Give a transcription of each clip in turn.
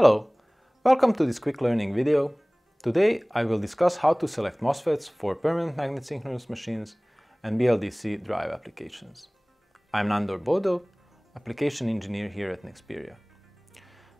Hello, welcome to this quick learning video. Today I will discuss how to select MOSFETs for permanent magnet synchronous machines and BLDC drive applications. I'm Nandor Bodo, application engineer here at Nexperia.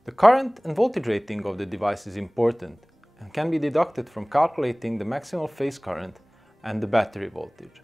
The current and voltage rating of the device is important and can be deducted from calculating the maximal phase current and the battery voltage.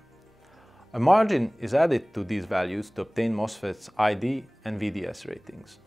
A margin is added to these values to obtain MOSFET's ID and VDS ratings.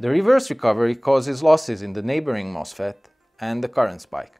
The reverse recovery causes losses in the neighboring MOSFET and the current spike.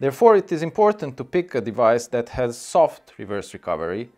Therefore, it is important to pick a device that has soft reverse recovery,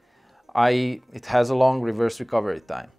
i.e. it has a long reverse recovery time.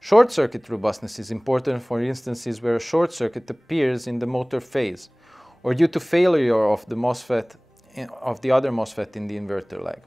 Short circuit robustness is important for instances where a short circuit appears in the motor phase or due to failure of the MOSFET eh, of the other MOSFET in the inverter leg.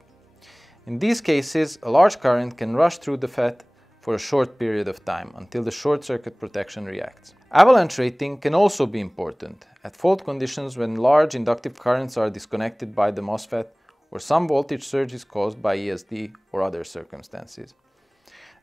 In these cases, a large current can rush through the FET for a short period of time until the short circuit protection reacts. Avalanche rating can also be important at fault conditions when large inductive currents are disconnected by the MOSFET or some voltage surge is caused by ESD or other circumstances.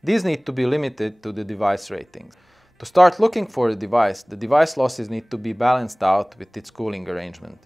These need to be limited to the device ratings. To start looking for a device, the device losses need to be balanced out with its cooling arrangement.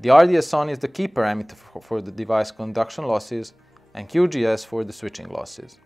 The RDS-on is the key parameter for the device conduction losses and QGS for the switching losses.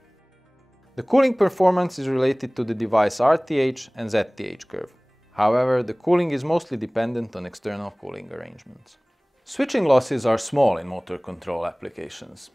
The cooling performance is related to the device RTH and ZTH curve. However, the cooling is mostly dependent on external cooling arrangements. Switching losses are small in motor control applications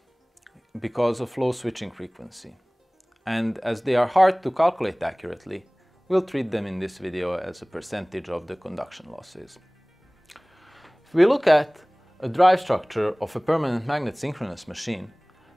because of low switching frequency. And as they are hard to calculate accurately, we'll treat them in this video as a percentage of the conduction losses. If we look at a drive structure of a permanent magnet synchronous machine,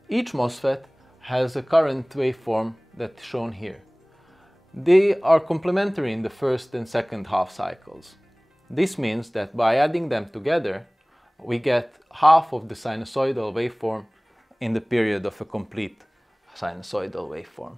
each MOSFET has a current waveform that's shown here. They are complementary in the first and second half cycles. This means that by adding them together, we get half of the sinusoidal waveform in the period of a complete sinusoidal waveform.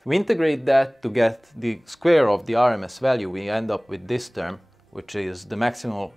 If we integrate that to get the square of the RMS value, we end up with this term, which is the maximal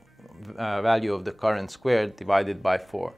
uh, value of the current squared divided by 4.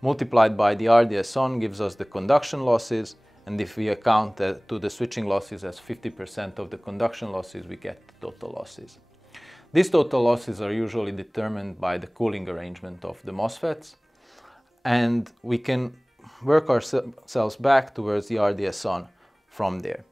Multiplied by the RDS-on gives us the conduction losses, and if we account to the switching losses as 50% of the conduction losses, we get the total losses. These total losses are usually determined by the cooling arrangement of the MOSFETs, and we can work ourselves back towards the RDS-on from there.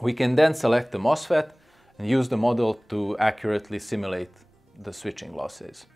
We can then select the MOSFET and use the model to accurately simulate the switching losses.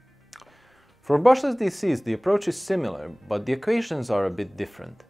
For brushless DCs, the approach is similar, but the equations are a bit different.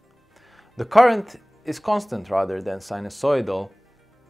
The current is constant rather than sinusoidal,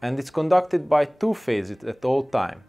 and it's conducted by two phases at all time.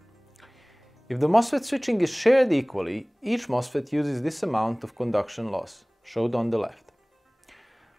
If the MOSFET switching is shared equally, each MOSFET uses this amount of conduction loss, showed on the left.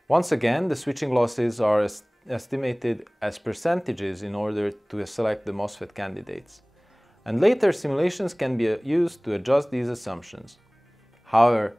Once again, the switching losses are estimated as percentages in order to select the MOSFET candidates, and later simulations can be uh, used to adjust these assumptions. However,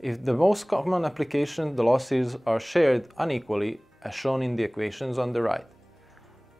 if the most common application, the losses are shared unequally as shown in the equations on the right.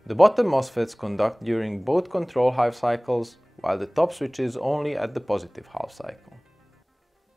The bottom MOSFETs conduct during both control half cycles, while the top switches only at the positive half cycle.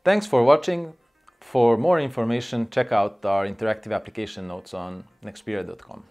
Thanks for watching. For more information, check out our interactive application notes on nexperia.com.